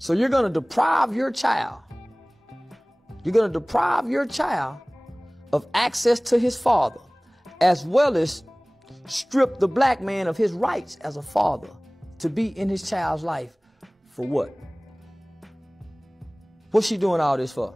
So you're going to deprive your child. You're going to deprive your child of access to his father, as well as strip the black man of his rights as a father to be in his child's life for what? What's she doing all this for?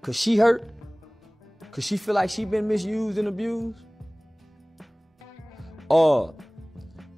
Cause she hurt? Cause she feel like she been misused and abused? Or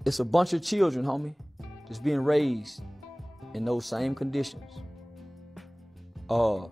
it's a bunch of children, homie, that's being raised in those same conditions. Uh,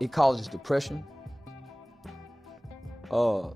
it causes depression. Uh,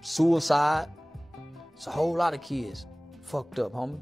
suicide. It's a whole lot of kids fucked up, homie,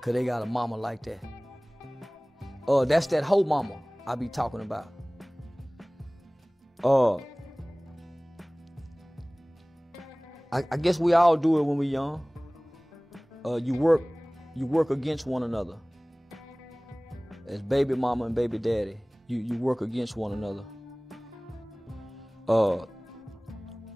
cause they got a mama like that. Uh, that's that whole mama I be talking about. Uh, I, I guess we all do it when we're young. Uh, you work, you work against one another. As baby mama and baby daddy, you you work against one another. Uh,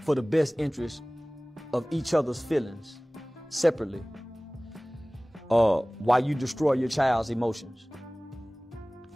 for the best interest of each other's feelings separately uh, while you destroy your child's emotions.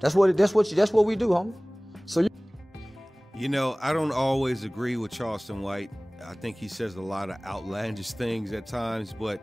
That's what that's what you, that's what we do, homie. So you, you know, I don't always agree with Charleston White. I think he says a lot of outlandish things at times, but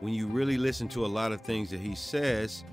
when you really listen to a lot of things that he says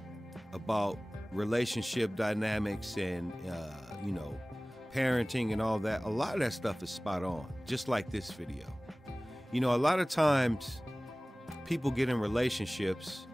about relationship dynamics and uh, you know parenting and all that, a lot of that stuff is spot on, just like this video. You know, a lot of times people get in relationships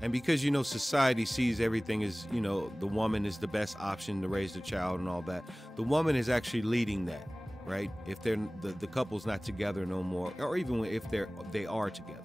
and because you know society sees everything as you know the woman is the best option to raise the child and all that the woman is actually leading that right if they're the, the couple's not together no more or even if they're they are together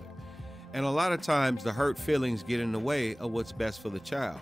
and a lot of times the hurt feelings get in the way of what's best for the child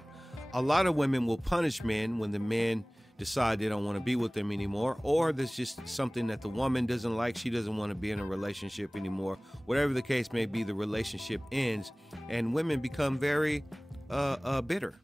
a lot of women will punish men when the men decide they don't want to be with them anymore, or there's just something that the woman doesn't like. She doesn't want to be in a relationship anymore. Whatever the case may be, the relationship ends, and women become very uh, uh, bitter.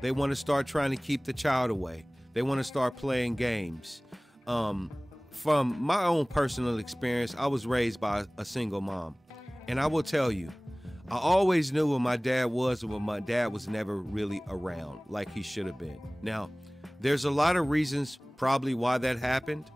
They want to start trying to keep the child away. They want to start playing games. Um, from my own personal experience, I was raised by a single mom. And I will tell you, I always knew where my dad was when my dad was never really around like he should have been. Now, there's a lot of reasons probably why that happened.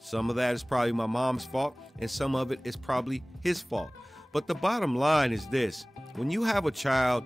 Some of that is probably my mom's fault, and some of it is probably his fault. But the bottom line is this when you have a child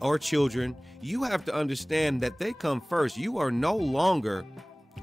or children, you have to understand that they come first. You are no longer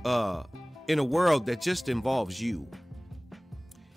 uh, in a world that just involves you.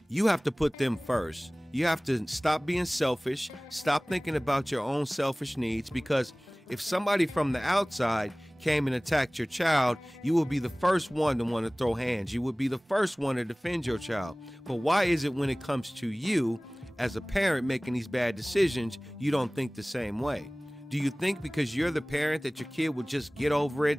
You have to put them first. You have to stop being selfish, stop thinking about your own selfish needs because if somebody from the outside came and attacked your child, you would be the first one to want to throw hands. You would be the first one to defend your child. But why is it when it comes to you as a parent making these bad decisions, you don't think the same way? Do you think because you're the parent that your kid will just get over it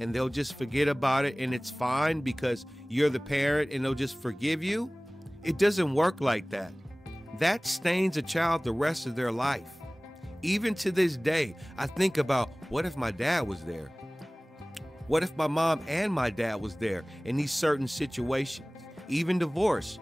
and they'll just forget about it and it's fine because you're the parent and they'll just forgive you? It doesn't work like that. That stains a child the rest of their life. Even to this day, I think about what if my dad was there? What if my mom and my dad was there in these certain situations? Even divorce.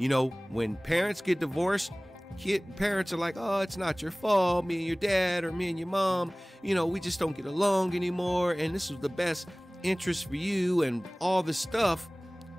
You know, when parents get divorced, kid parents are like, "Oh, it's not your fault. Me and your dad or me and your mom, you know, we just don't get along anymore and this was the best interest for you and all this stuff."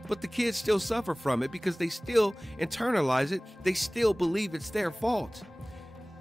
But the kids still suffer from it because they still internalize it. They still believe it's their fault.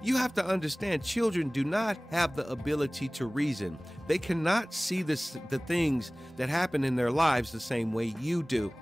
You have to understand, children do not have the ability to reason. They cannot see this, the things that happen in their lives the same way you do.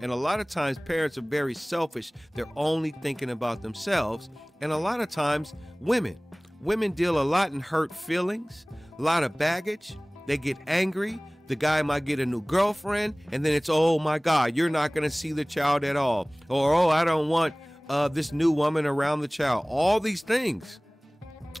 And a lot of times, parents are very selfish. They're only thinking about themselves. And a lot of times, women. Women deal a lot in hurt feelings, a lot of baggage. They get angry. The guy might get a new girlfriend, and then it's, oh my God, you're not going to see the child at all. Or, oh, I don't want uh, this new woman around the child. All these things.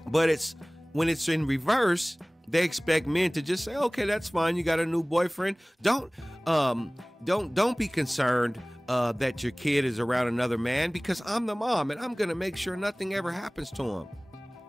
But it's when it's in reverse, they expect men to just say, "Okay, that's fine. You got a new boyfriend. Don't um don't don't be concerned uh, that your kid is around another man because I'm the mom and I'm gonna make sure nothing ever happens to him."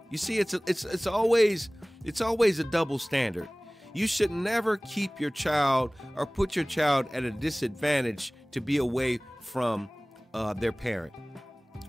You see, it's a, it's it's always it's always a double standard. You should never keep your child or put your child at a disadvantage to be away from uh, their parent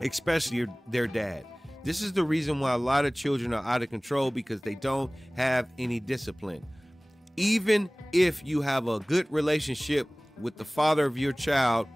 especially their dad. This is the reason why a lot of children are out of control because they don't have any discipline. Even if you have a good relationship with the father of your child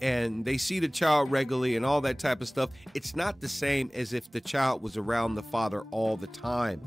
and they see the child regularly and all that type of stuff, it's not the same as if the child was around the father all the time.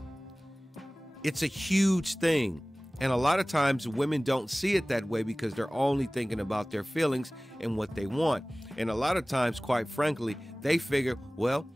It's a huge thing. And a lot of times women don't see it that way because they're only thinking about their feelings and what they want. And a lot of times, quite frankly, they figure, well,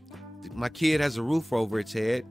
my kid has a roof over its head.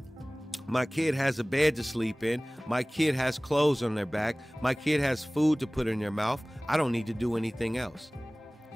My kid has a bed to sleep in. My kid has clothes on their back. My kid has food to put in their mouth. I don't need to do anything else.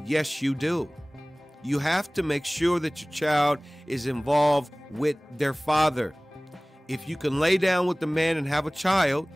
Yes, you do. You have to make sure that your child is involved with their father. If you can lay down with the man and have a child,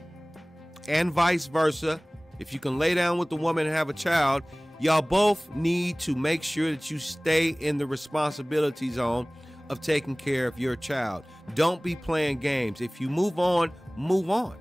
and vice versa, if you can lay down with the woman and have a child, y'all both need to make sure that you stay in the responsibility zone of taking care of your child. Don't be playing games. If you move on, move on.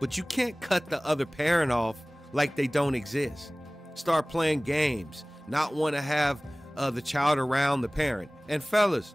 But you can't cut the other parent off like they don't exist. Start playing games, not want to have uh, the child around the parent. And fellas,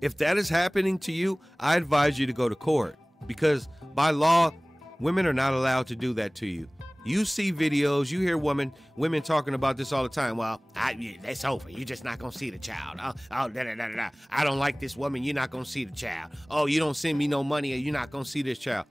if that is happening to you, I advise you to go to court because by law, women are not allowed to do that to you. You see videos, you hear women women talking about this all the time. Well, I, that's over. You're just not gonna see the child. Uh, oh, oh da, da, da, da. I don't like this woman. You're not gonna see the child. Oh, you don't send me no money, and you're not gonna see this child.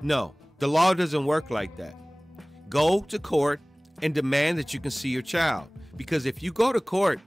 No, the law doesn't work like that. Go to court and demand that you can see your child. Because if you go to court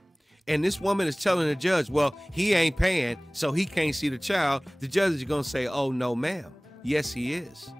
and this woman is telling the judge, well, he ain't paying, so he can't see the child, the judge is gonna say, oh no, ma'am. Yes, he is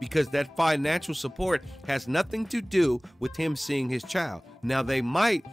because that financial support has nothing to do with him seeing his child. Now, they might,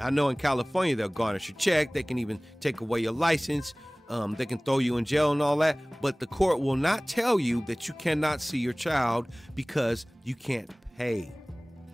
I know in California, they'll garnish your check, they can even take away your license, um, they can throw you in jail and all that, but the court will not tell you that you cannot see your child because you can't pay.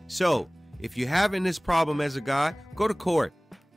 So, if you're having this problem as a guy, go to court.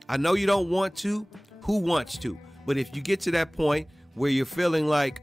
I know you don't want to. Who wants to? But if you get to that point where you're feeling like,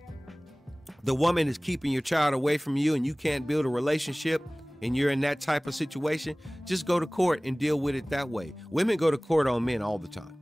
the woman is keeping your child away from you and you can't build a relationship and you're in that type of situation, just go to court and deal with it that way. Women go to court on men all the time.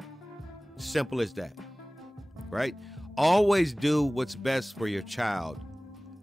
Simple as that. Right? Always do what's best for your child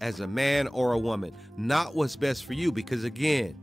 as a man or a woman, not what's best for you. Because again,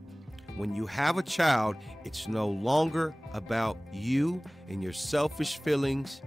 when you have a child, it's no longer about you and your selfish feelings.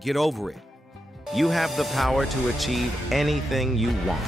Get over it. You have the power to achieve anything you want.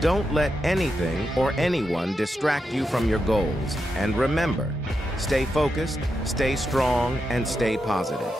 Don't let anything or anyone distract you from your goals. And remember, stay focused, stay strong, and stay positive.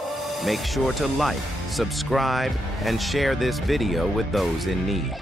Make sure to like, subscribe, and share this video with those in need.